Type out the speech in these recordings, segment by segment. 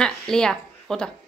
Ah, Lea, runter.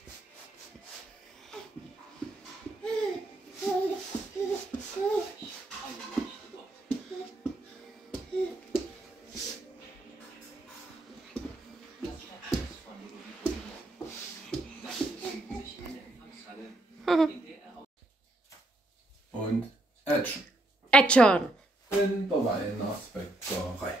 Und Action. Action. In der Weihnachtsbäckerei.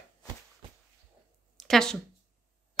Klatschen.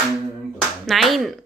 In der Nein.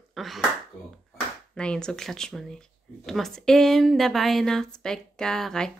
Nein, so klatscht man nicht. Du machst in der Weihnachtsbäckerei.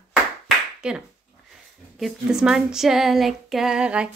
Genau. Gibt es manche Leckerei.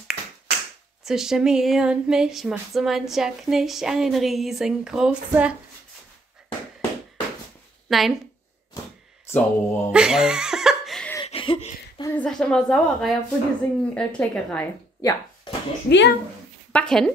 Zwischen mir und mich macht so mancher Knich ein riesengroßer. Nein. Sauerei. Man sagt immer Sauerei, obwohl die singen äh, Kleckerei. Ja. Wir backen,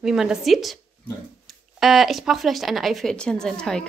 wie man das sieht. Nein. Äh, ich brauche vielleicht ein Ei für Etienne seinen Teig.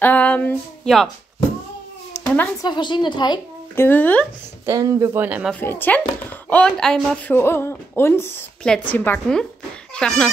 Ähm, ja. Wir machen zwei verschiedene Teige, denn wir wollen einmal für Etienne und einmal für uns Plätzchen backen. Ich mache noch.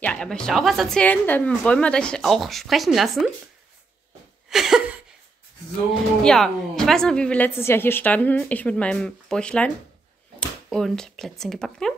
Ja, er möchte auch was erzählen, dann wollen wir dich auch sprechen lassen. So. Ja, ich weiß noch, wie wir letztes Jahr hier standen. Ich mit meinem Bäuchlein und Plätzchen gebacken haben.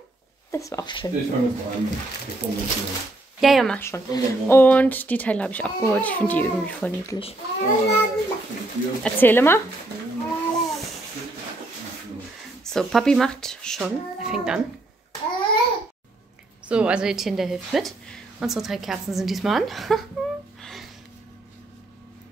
Das war auch schön. Ich fange jetzt mal an, bevor wir jetzt Ja, ja, mach schon. Und die Teile habe ich auch geholt. Ich finde die irgendwie voll niedlich. Erzähle mal. So, Papi macht schon. Er fängt an. So, also Etienne, der hilft mit. Unsere drei Kerzen sind diesmal an.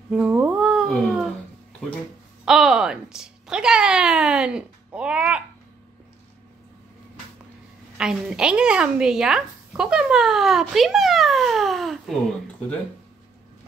no. äh, drücken. Und drücken. Oh. Einen Engel haben wir, ja? Guck mal, prima. Und dritte.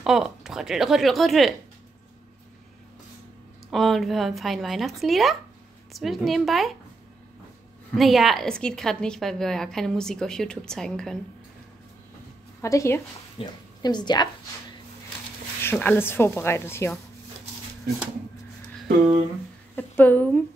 Oh, rüttel, rüttel, rüttel. Und wir hören fein Weihnachtslieder. Zwischen Mhm. nebenbei. Naja, es geht gerade nicht, weil wir ja keine Musik auf YouTube zeigen können. Warte hier. Ja. Nimm sie dir ab. Schon alles vorbereitet hier. Boom. Boom.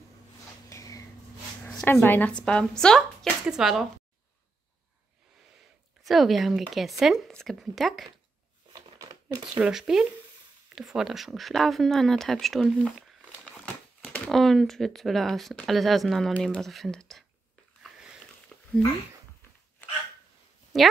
Ein So. Weihnachtsbaum. So, jetzt geht's weiter. So, wir haben gegessen. Es gibt Mittag. Jetzt will er spielen. Davor hat er schon geschlafen, eineinhalb Stunden. Und jetzt will er alles auseinandernehmen, was er findet. Mhm. Ja?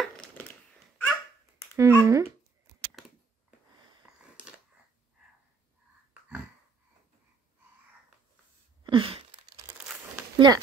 Mhm. Na.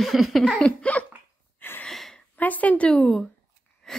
Was denn du?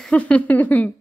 Du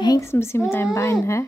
hängst ein bisschen mit deinen Beinen, hä?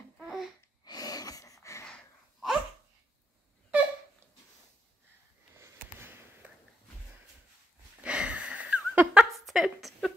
Was denn du?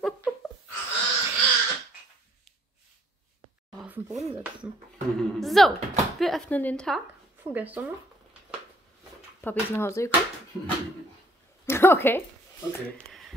dem Boden sitzen. So, wir öffnen den Tag von gestern noch. Papi ist nach Hause gekommen. Okay. Okay.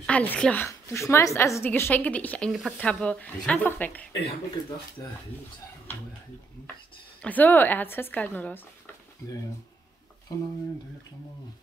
Alles klar. Du schmeißt also die Geschenke, die ich eingepackt habe, Ich einfach weg. Ich habe gedacht, der hält, aber er hält nicht. Achso, er hat es festgehalten oder was? Ja, ja. Oh nein, der nochmal.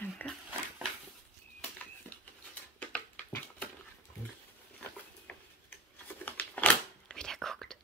Danke. Wie der guckt.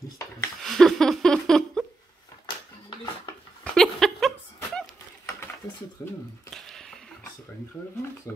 Nicht das. Was ist hier drin? Musst du reingreifen? So.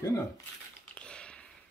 genau.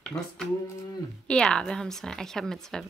Masken. Ja, wir haben zwei. Ich habe mir zwei,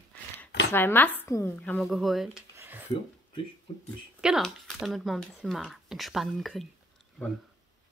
zwei Masken haben wir geholt. Für dich und mich. Genau, damit wir ein bisschen mal entspannen können. Wann?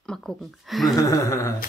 Mal gucken.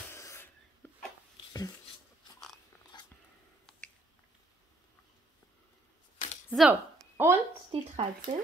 so, und die 13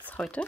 ist heute.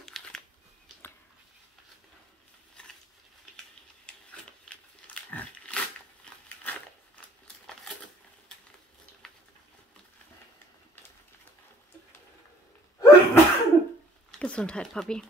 Gesundheit, Papi.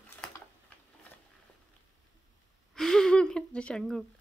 Dich angeguckt.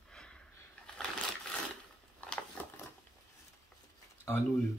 Aloe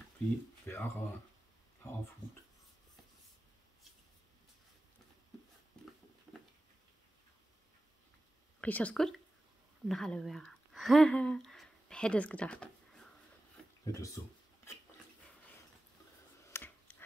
Vera Haarfood. Riecht das gut? Nach Aloe Vera. Wer hätte es gedacht? Hättest du.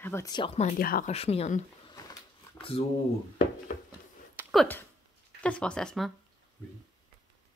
Er wollte sich auch mal in die Haare schmieren. So. Gut, das war's erstmal.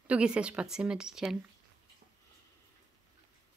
Du gehst jetzt spazieren mit Etienne.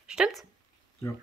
Stimmt's? Ja.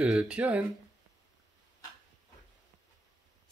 Äh, Tierchen.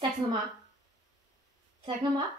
Sag's nochmal. Sag nochmal.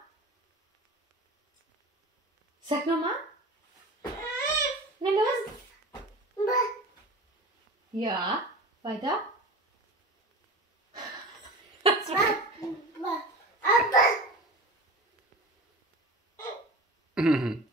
Sag nochmal. Na los. Ja, weiter.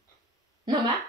Nochmal.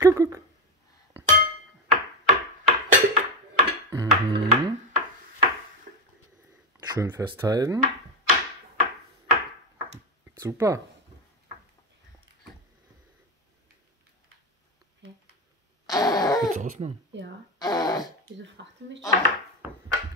Guck, guck. Mhm. Schön festhalten. Super. Willst du ausmachen? Ja. Wieso fragst du mich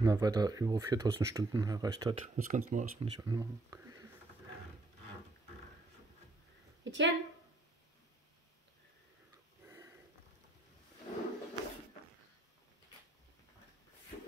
Na, weil er über 4000 Stunden erreicht hat. Das kannst du erstmal nicht anmachen. Etienne?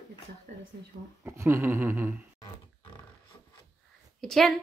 Jetzt sagt er das nicht hoch. Etienne?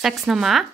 Sag's nochmal.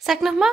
Sag nochmal.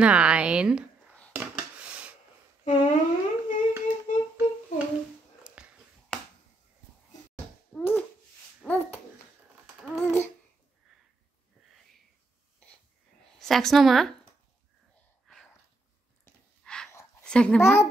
Nein. Sag's nochmal. Sag nochmal.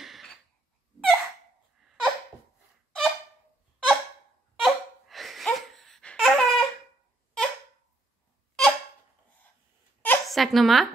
Sag nochmal.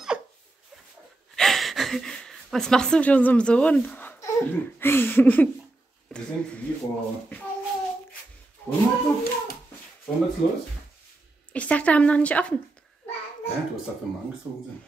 Was machst du mit unserem Sohn? Wir sind. Wollen wir jetzt? Wollen wir jetzt los? Ich dachte, wir haben noch nicht offen. Ja, du hast dafür mal angezogen sind.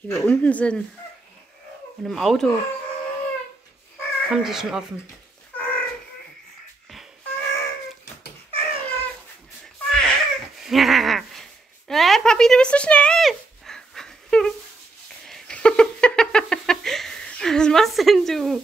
wie wir unten sind. Und im Auto haben die schon offen. Ja. Äh, Papi, du bist so schnell. Was machst denn du?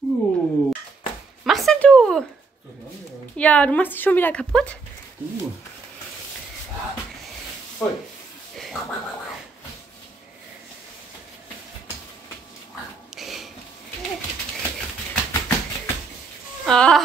Uh. machst denn du? Ja, du machst dich schon wieder kaputt. Uh. Oi. Ah,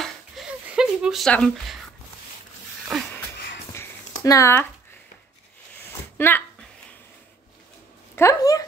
die Buchstaben. Na. Na. Komm hier.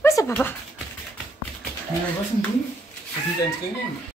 Wo ist der Papa? Ja, was denn du? Was ist dein Training?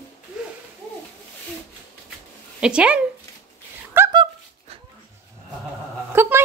Etienne. Guck, guck. Guck mal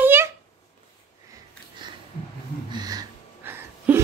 hier.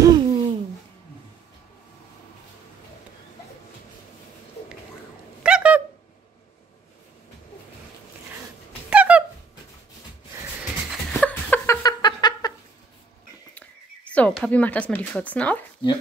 So, Papi macht erstmal die 14 auf. Ja.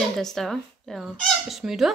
Etienne ist da. Der ist müde.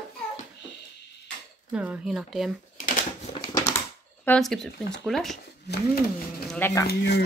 Ja, je nachdem. Bei uns gibt es übrigens Gulasch. Mm, lecker. Ja.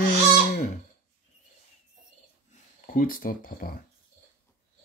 Coolster Papa.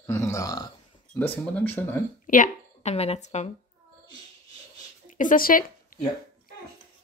Na. Und das hängen wir dann schön ein? Ja, an Weihnachtsbaum. Ist das schön? Ja.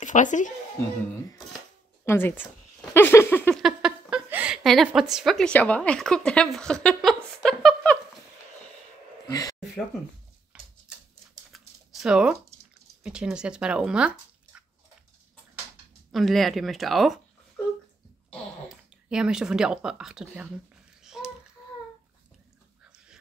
Freust du dich? Mhm. Man sieht's. Nein, er freut sich wirklich, aber er guckt einfach immer so. Flocken. So, Etienne ist jetzt bei der Oma. Und Lea, die möchte auch. Lea möchte von dir auch beachtet werden.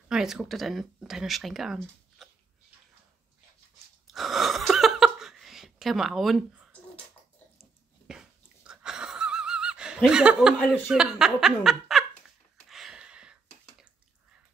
Ah, jetzt guckt er deine, deine Schränke an. Hauen. Bringt da oben alles schön in Ordnung.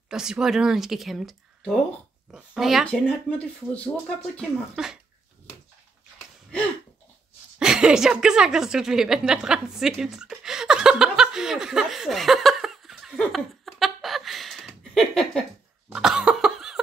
Du hast dich heute noch nicht gekämmt. Doch? Aber Naja. Etienne hat mir die Frisur kaputt gemacht. Ich habe gesagt, das tut weh, wenn der dran zieht. Du machst mir Klatze.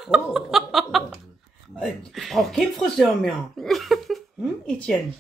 oh. Ich brauche keinen Friseur mehr. Hm, Etienne?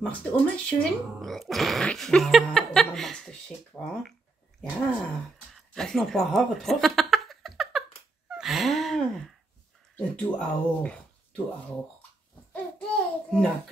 Machst du Oma schön? Ja, Oma machst du schick, wa? Ja. Lass noch ein paar Haare drauf. Und Du auch. Du auch. Na,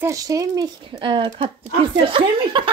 Der Chemik. Äh, ach, der Chemik.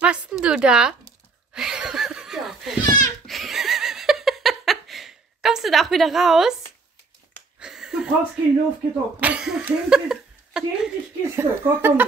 Was denn du da? Kommst du da auch wieder raus? Du brauchst kein Luftgitter. Du brauchst nur schön dich Kiste. Komm, komm.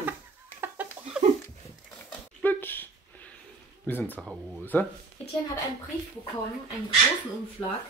Wir sind zu Hause. Etienne hat einen Brief bekommen, einen großen Umschlag.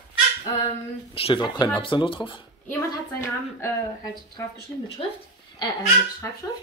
Ähm, Steht auch kein jemand- Absender drauf? Jemand hat seinen Namen äh, halt drauf geschrieben mit Schrift, äh, äh, mit Schreibschrift.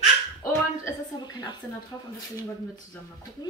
Und es ist aber kein Absender drauf und deswegen wollten wir zusammen mal gucken,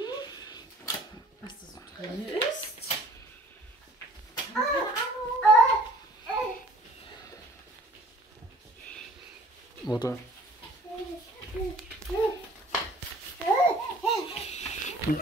was da so drin ist. Oder?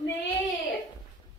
Nee.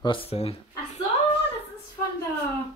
Was denn? Ach so, das ist von der.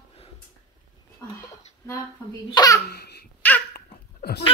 Oh, na, vom Babyschwimmen. Ach so.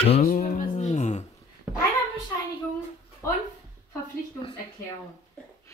Beinahebescheinigung und Verpflichtungserklärung.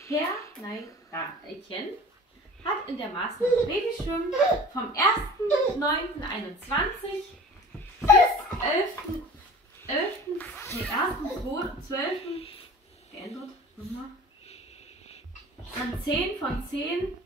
Herr, nein, da, Etienne hat in der Maßnahme Babyschwimmen vom 1.9.21 bis 11. 11. Nee, 1.12. geändert. Nochmal. An 10 von 10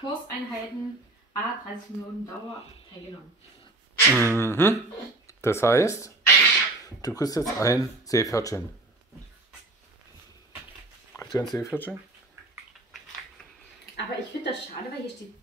Kurseinheiten A 30 Minuten Dauer teilgenommen. Mhm. Das heißt, du kriegst jetzt ein Seepferdchen. Kriegst du ein Seepferdchen? aber ich finde das schade, weil hier steht.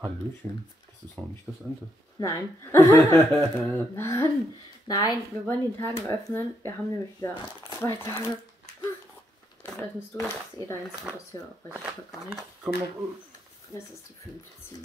Hallöchen. Das ist noch nicht das Ende. Nein. Mann. Nein, wir wollen den Tagen öffnen. Wir haben nämlich wieder zwei Tage. Das öffnest du, das ist eh deins. Und das hier weiß ich gar nicht. Komm mal auf. Das ist die 15.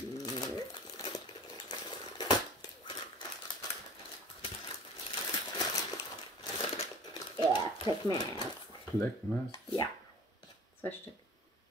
Ja, Pac-Man. Black Mass. Ja. Zwei Stück.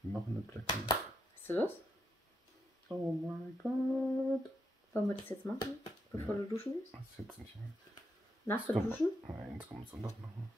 Wir machen eine Black Mass. Hast du Lust? Oh mein Gott. Wollen wir das jetzt machen, bevor du duschen gehst? Das ist jetzt nicht mehr. Nach Stopp. Duschen? Nein, jetzt man Sonntag machen.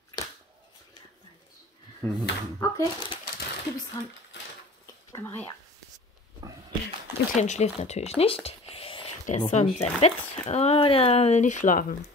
Okay. Du bist dran. Kamera her. Etienne schläft natürlich nicht. Der ist zwar in seinem Bett, aber der will nicht schlafen.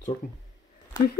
Socken. Mhm.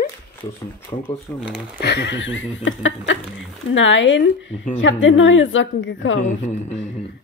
Ist das ein Schrankröstchen? oder? Nein, ich habe dir neue Socken gekauft. Dein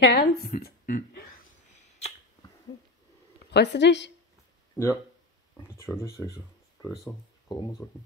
Ernst? Freust du dich? Ja. Natürlich, sicher. Du weißt doch, ich brauche immer Socken.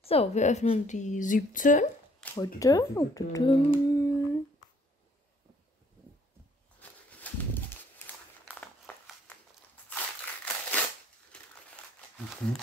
So, wir öffnen die 17 heute. Tudum.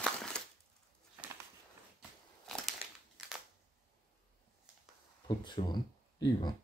Portion Liebe.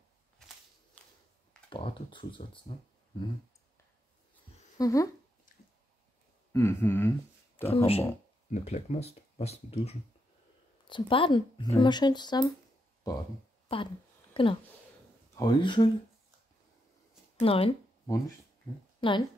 Badezusatz, ne? Mhm. Mhm. Mhm. Da haben wir eine Black Mast. Was zum Duschen? Zum Baden. Können wir schön zusammen Baden. baden. Genau. Heute schon? Nein, War nicht? Ja. nein.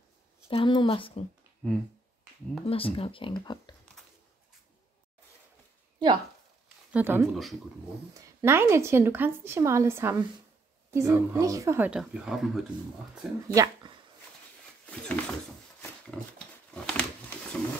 Wir haben nur Masken. Hm. Masken habe ich eingepackt. Ja. Na dann. wunderschönen guten Morgen. Nein, Etienne, du kannst nicht immer alles haben. Die sind haben nicht für heute. Wir haben heute Nummer 18, Ja. beziehungsweise ja, 18. Dezember.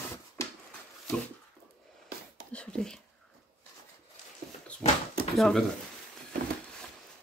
So, Das ist für dich. das war's. Okay, Ja. Wetter.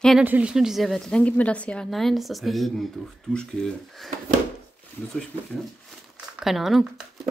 Ja, natürlich nur die Servette. Dann gib mir das her. Nein, das ist nicht. Heldenduft, Duschgel. Das riecht gut, ja? Keine Ahnung.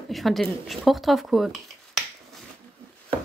Ich fand den Spruch drauf cool.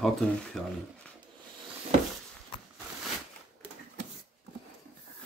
Harte Perle.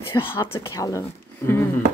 Für harte Kerle. Mhm.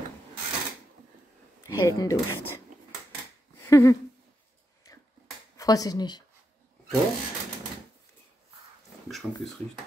Heldenduft. Freust dich nicht. So. Bin gespannt, wie es riecht.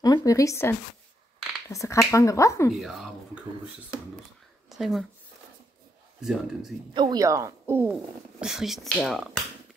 Und, wie riecht's denn? Du hast doch gerade dran gerochen. Ja, aber auf dem Körper riecht es anders. Zeig mal. Sehr intensiv. Oh ja. Oh, das riecht sehr.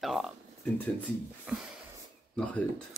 Ja. Intensiv. Nach Held.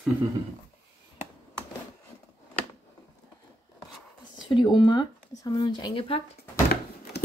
Das ist für die Oma. Das haben wir noch nicht eingepackt.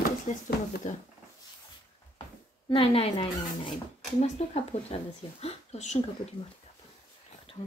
Das lässt du mal bitte. Nein, nein, nein, nein, nein. Du machst nur kaputt alles hier. Du hast schon kaputt gemacht. Die Karton.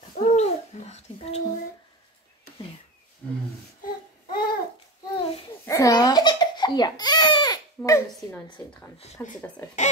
Kaputt. Mach den Karton. Naja. So. Ja. Morgen ist die 19 dran. Kannst du das öffnen?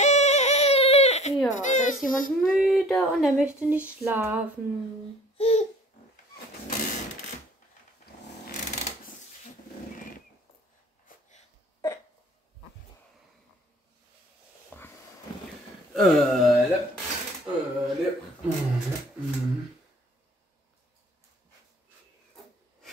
Ja, da ist jemand müde und er möchte nicht schlafen.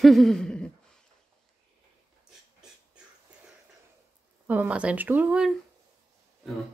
Wollen wir mal seinen Stuhl holen? Ja.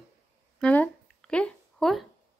Na dann, geh, hol.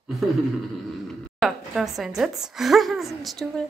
Ja, da ist sein Sitz. sein Stuhl.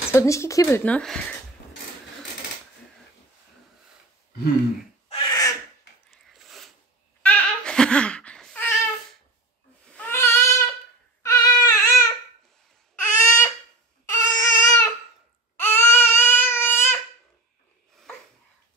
Es wird nicht gekibbelt, ne?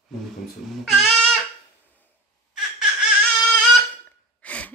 Dann kommst du immer noch.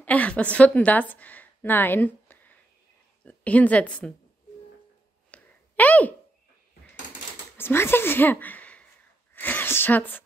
Äh, was wird denn das? Nein. Hinsetzen. Hey! Was macht denn der? Schatz.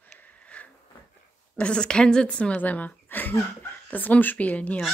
Das ist kein Sitzen, was er macht. Das Rumspielen hier.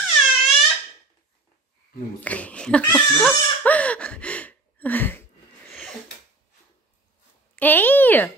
Ey!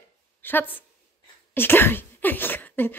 Schatz. Ich glaube, ich, ich kann nicht.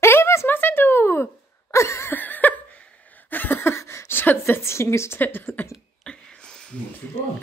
Ey, was machst denn du? Schatz, hat sich hingestellt. Super.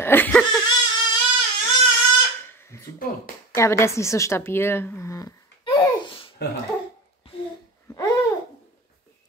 Super. Ja, aber der ist nicht so stabil. Mhm.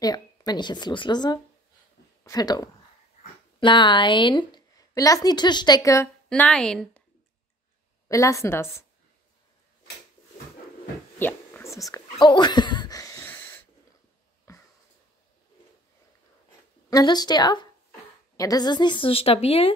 Ja, wenn ich jetzt loslasse, fällt er um. Nein. Wir lassen die Tischdecke. Nein. Wir lassen das. Ja, das ist gut. Oh. Na, los, steh auf. Ja, das ist nicht so stabil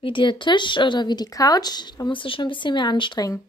wie der Tisch oder wie die Couch. Da musst du schon ein bisschen mehr anstrengen.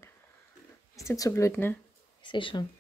Ist dir zu blöd, ne? Ich sehe schon.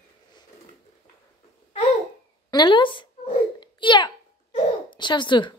Na los? Ja. Schaffst du.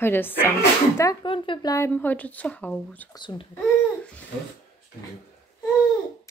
Heute ist Samstag und wir bleiben heute zu Hause. Gesundheit.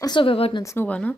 Achso, wir wollten ins Nova, ne?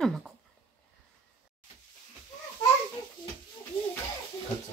Ja, mal gucken. Katze.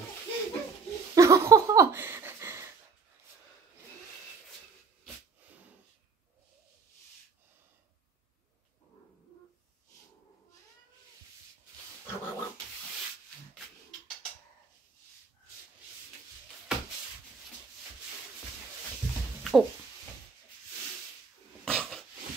Oh.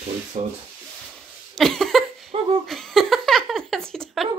Polzert. Das sieht doch aus.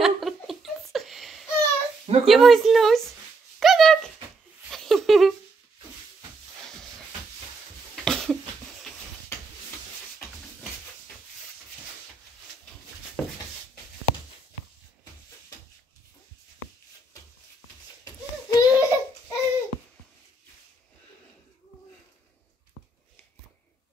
Na Ja, wo ist denn los? Kuckuck.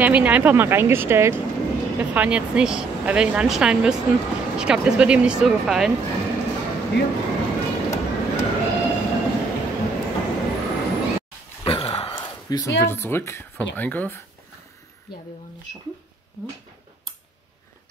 Wir haben ihn einfach mal reingestellt. Wir fahren jetzt nicht, weil wir ihn anschneiden müssten. Ich glaube, das wird ihm nicht so gefallen. Hier. Wir sind Ja. wieder zurück vom Einkauf Ja, wir wollen ja shoppen.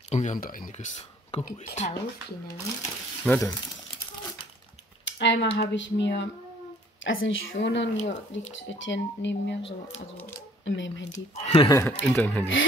und wir haben da einiges geholt. Kaufen. Na denn. Einmal habe ich mir, also nicht wundern, hier liegt Etienne neben mir, so, also in meinem Handy. In dein Handy.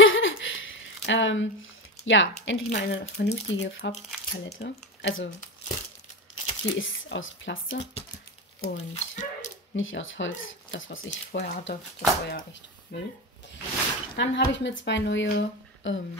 Ähm, ja, endlich mal eine vernünftige Farbpalette. Also, die ist aus Plaste und nicht aus Holz. Das, was ich vorher hatte, das war ja echt Müll. Dann habe ich mir zwei neue ähm,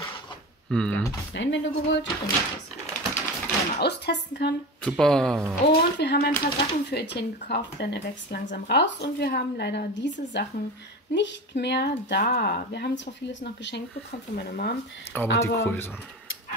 ja, Leinwände geholt, ich das austesten kann. Super. Und wir haben ein paar Sachen für Etienne gekauft, denn er wächst langsam raus. Und wir haben leider diese Sachen nicht mehr da. Wir haben zwar vieles noch geschenkt bekommen von meiner Mom. Aber, die Größe.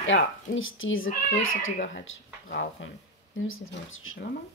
Ja, nicht diese Größe, die wir halt brauchen. Wir müssen jetzt mal ein bisschen schneller machen.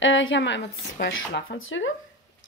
Äh, hier haben wir einmal zwei Schlafanzüge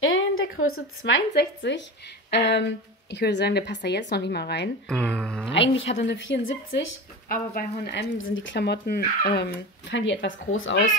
in der Größe 62. Ähm, ich würde sagen, der passt da jetzt noch nicht mal rein. Eigentlich hat er eine 74, aber bei H&M sind die Klamotten, ähm, fallen die etwas groß aus.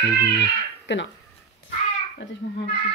Snoopy. Genau. Warte, ich mach mal ein bisschen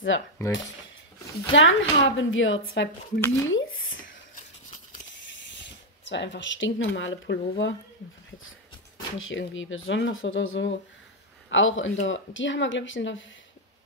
leiser. So. Next. Dann haben wir zwei Pullis. Zwei einfach stinknormale Pullover. Nicht irgendwie besonders oder so. Auch in der. Die haben wir, glaube ich, in der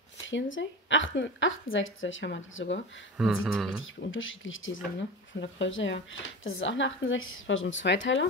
64? 68 haben wir die sogar. Man sieht richtig, wie unterschiedlich die sind, ne? Von der Größe her. Das ist auch eine 68. Das war so ein Zweiteiler.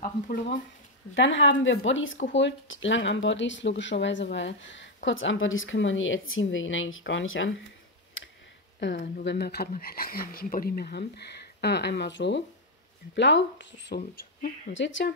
Auch ein Pullover. Dann haben wir Bodies geholt. Langarm-Bodies, logischerweise, weil Kurzarm-Bodies können wir nie, jetzt ziehen wir ihn eigentlich gar nicht an. Äh, nur wenn wir gerade mal keinen langarmigen Body mehr haben. Äh, einmal so. In blau. Das ist so mit, man sieht's ja.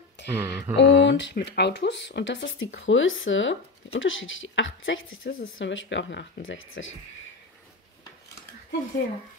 Und mit Autos. Und das ist die Größe. Wie unterschiedlich. Die 68. Das ist zum Beispiel auch eine 68.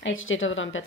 Jetzt steht er wieder im Bett.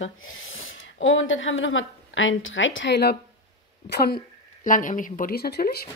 Und dann haben wir nochmal einen Dreiteiler von langärmlichen Bodies natürlich.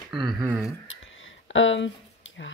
Ähm, ja,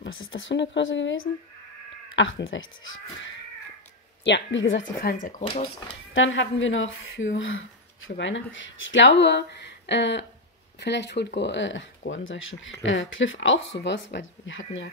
was ist das für eine Größe gewesen? 68. Ja, wie gesagt, sie fallen sehr groß aus. Dann hatten wir noch für, für Weihnachten. Ich glaube, äh, vielleicht holt Go, äh, Gordon, sag ich schon, Cliff. Äh, Cliff auch sowas, weil wir hatten ja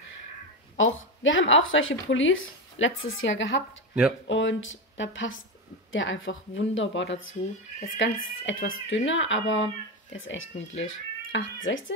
auch, wir haben auch solche Pullis letztes Jahr gehabt. Ja. Und da passt der einfach wunderbar dazu. Der ist ganz etwas dünner, aber der ist echt niedlich. 68.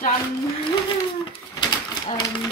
Dann ähm,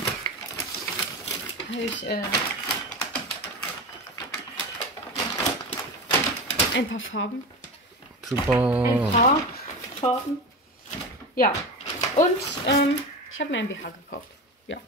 habe ich äh, ein paar Farben. Ein Super. paar Farben. Ja. Und ähm, ich habe mir ein BH gekauft. Ja.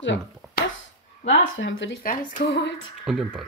So. Wunderbar. Das war's. Wir haben für dich gar nichts geholt. Und den Ball.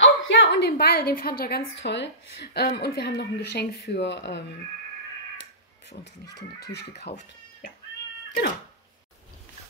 Oh ja, und den Ball, den fand er ganz toll. Ähm, und wir haben noch ein Geschenk für, ähm, für unsere Nichte natürlich gekauft. Ja.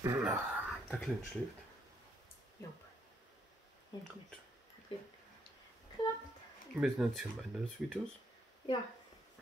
Genau. Der Clint schläft. Jupp. Endlich. Wir sind jetzt hier am Ende des Videos. Ja,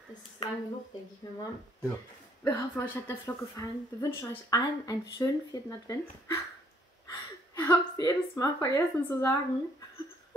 das ist lang genug, denke ich mir mal. Ja. Wir hoffen, euch hat der Vlog gefallen. Wir wünschen euch allen einen schönen vierten Advent. Wir haben es jedes Mal vergessen zu sagen.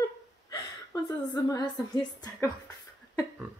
Uns ist es immer erst am nächsten Tag aufgefallen.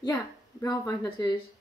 Ja, wir hoffen euch natürlich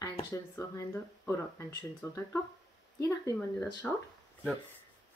ein schönes Wochenende oder einen schönen Sonntag noch. Je nachdem, wann ihr das schaut. Ja.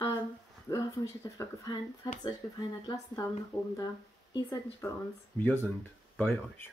Ähm, wir hoffen, euch hat der Vlog gefallen. Falls es euch gefallen hat, lasst einen Daumen nach oben da. Ihr seid nicht bei uns. Wir sind bei euch.